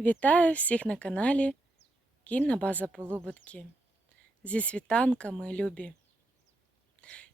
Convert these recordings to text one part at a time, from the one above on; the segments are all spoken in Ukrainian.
Вітаю всіх на каналі Кінна База Полубутки зі світанками любі.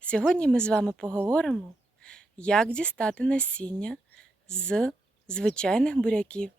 Сьогодні ми з вами поговоримо, як дістати насіння з звичайних буряків.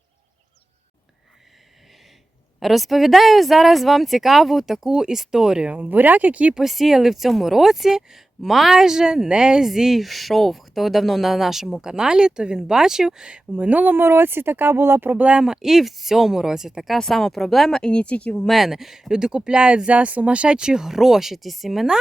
Розповідаю зараз вам цікаву таку історію. Буряк, який посіяли в цьому році, майже не зійшов. Хто давно на нашому каналі, то він бачив, в минулому році така була проблема, і в цьому році така сама проблема, і не тільки в мене. Люди купляють за сумасшедші гроші ті сімена,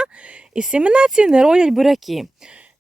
і сімена ці не родять буряки.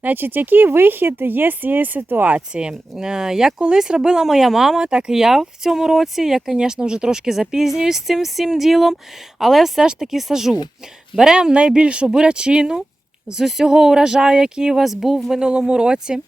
Значить, який вихід є з цієї ситуації? Е, Як колись робила моя мама, так і я в цьому році. Я, звісно, вже трошки запізнююсь з цим всім ділом, але все ж таки сажу. Беремо найбільшу бурячину з усього урожаю, який у вас був в минулому році.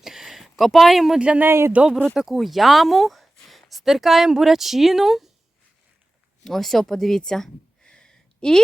Копаємо для неї добру таку яму, стиркаємо бурячину. Ось, подивіться. І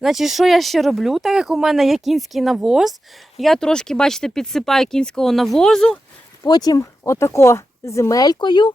Значить, що я ще роблю? Так як у мене є кінський навоз, я трошки, бачите, підсипаю кінського навозу, потім отако земелькою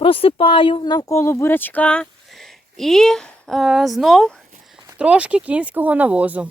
просипаю навколо бурячка і е, знов трошки кінського навозу.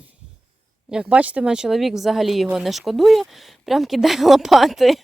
Як бачите, мій чоловік взагалі його не шкодує, прям кидає лопати.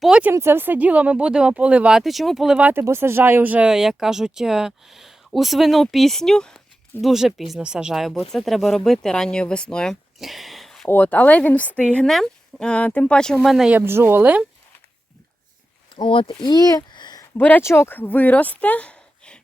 Потім це все діло ми будемо поливати. Чому поливати? Бо саджаю вже, як кажуть, е, у свину пісню дуже пізно сажаю, бо це треба робити ранньою весною. От, Але він встигне. Е, Тим паче, у мене є бджоли. От, І бурячок виросте.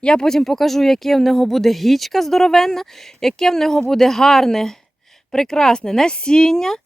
Я потім покажу, яке в нього буде гічка здоровенна, яке в нього буде гарне, прекрасне насіння.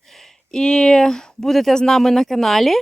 І будете з нами на каналі.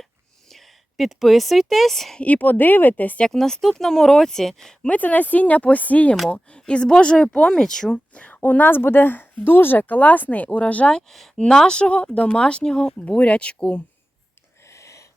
Підписуйтесь і подивитесь, як в наступному році ми це насіння посіємо. І з Божою поміччю у нас буде дуже класний урожай нашого домашнього бурячку.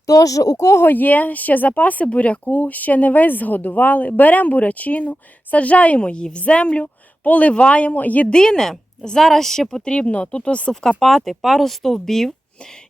Тож, у кого є ще запаси буряку, ще не весь згодували, беремо бурячину, саджаємо її в землю, поливаємо. Єдине, зараз ще потрібно тут вкопати пару стовбів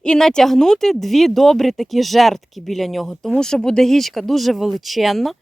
і натягнути дві добрі такі жертки біля нього, тому що буде гічка дуже величенна.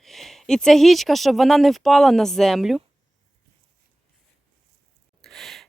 І ця гічка, щоб вона не впала на землю.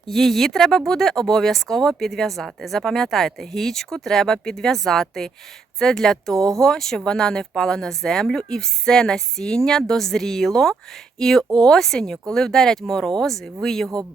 Її треба буде обов'язково підв'язати. Запам'ятайте, гічку треба підв'язати. Це для того, щоб вона не впала на землю і все насіння дозріло. І осінню, коли вдарять морози, ви його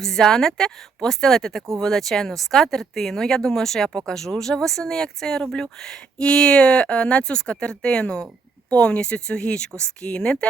взянете, постелите таку величезну скатертину. Я думаю, що я покажу вже восени, як це я роблю. І е, на цю скатертину повністю цю гічку скинете,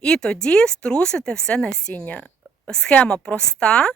і тоді струсите все насіння. Схема проста.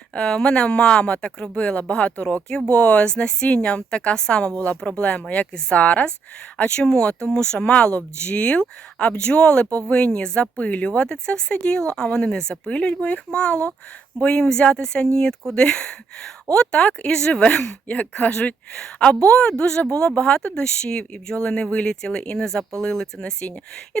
Е, мене мама так робила багато років, бо з насінням така сама була проблема, як і зараз. А чому? Тому що мало бджіл, а бджоли повинні запилювати це все діло, а вони не запилюють, бо їх мало, бо їм взятися ніоткуди. Отак і живемо, як кажуть. Або дуже було багато дощів, і бджоли не вилітіли і не запилили це насіння. І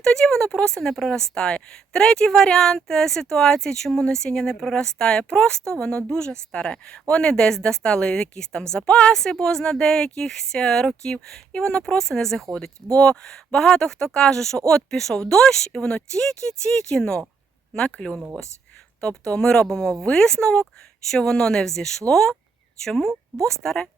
тоді воно просто не проростає. Третій варіант е, ситуації, чому насіння не проростає, просто воно дуже старе. Вони десь достали якісь там запаси, бо з на деяких е, років, і воно просто не заходить. Бо багато хто каже, що от пішов дощ, і воно тільки-тільки но наклюнулось. Тобто ми робимо висновок, що воно не взійшло. Чому? Бо старе.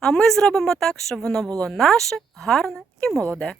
А ми зробимо так, щоб воно було наше, гарне і молоде.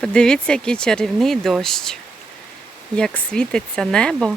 Подивіться, який чарівний дощ. Як світиться небо.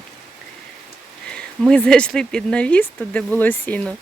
Ми зайшли під навіс, де було сіно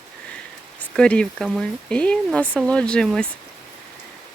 з корівками, і насолоджуємось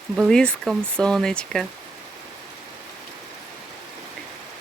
блиском сонечка.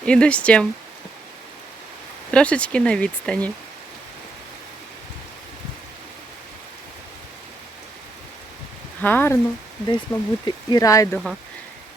І дощем. Трошечки на відстані. Гарно, десь, мабуть, і райдуга.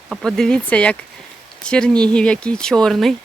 А подивіться, як Чернігів, який чорний.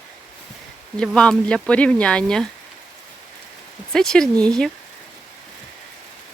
Вам для порівняння. Це Чернігів.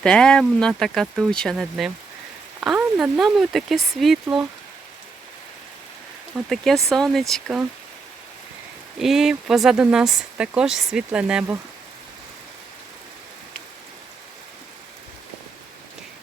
Темна така туча над ним. А над нами таке світло. Отаке сонечко. І позаду нас також світле небо.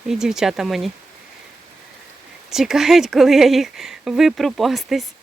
І дівчата мені чекають, коли я їх випру пастись.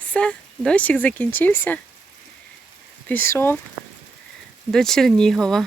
Все, дощик закінчився. Пішов до Чернігова.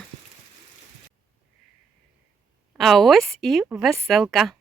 А ось і веселка.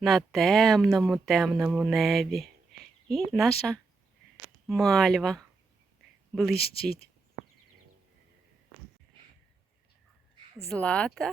На темному, темному небі. І наша мальва блищить. Злата?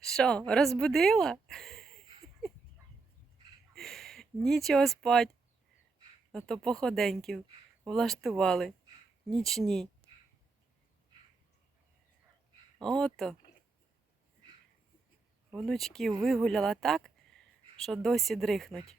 Що, розбудила? Нічого спать. А то походеньків влаштували. Нічні. Ото. Внучків вигуляла так, що досі дрихнуть.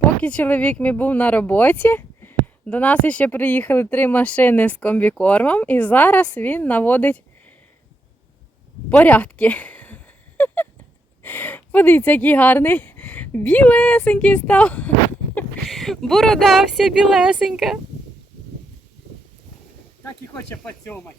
Поки чоловік мій був на роботі, до нас ще приїхали три машини з комбікормом, і зараз він наводить порядки. Подивіться, який гарний. Білесенький став. Борода вся білесенька. Так і хоче поцьомать.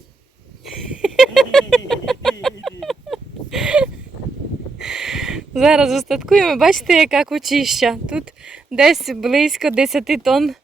Зараз остаткуємо. Бачите, яка кучища. Тут десь близько 10 тонн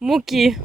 муки.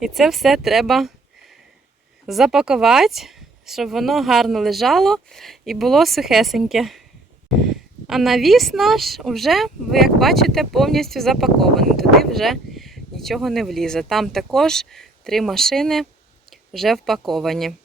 І це все треба запакувати, щоб воно гарно лежало і було сухесеньке. А навіс наш вже, ви як бачите, повністю запакований. Туди вже нічого не влізе. Там також три машини вже впаковані.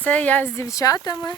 Це я з дівчатами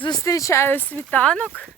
зустрічаю світанок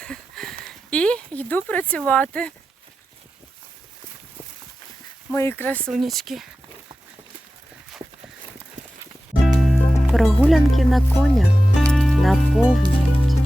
і йду працювати. Мої красунечки. Прогулянки на конях наповнюють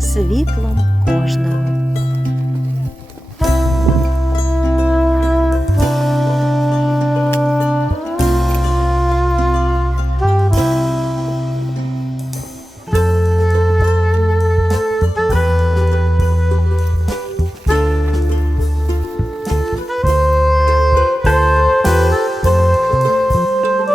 світлом кожного.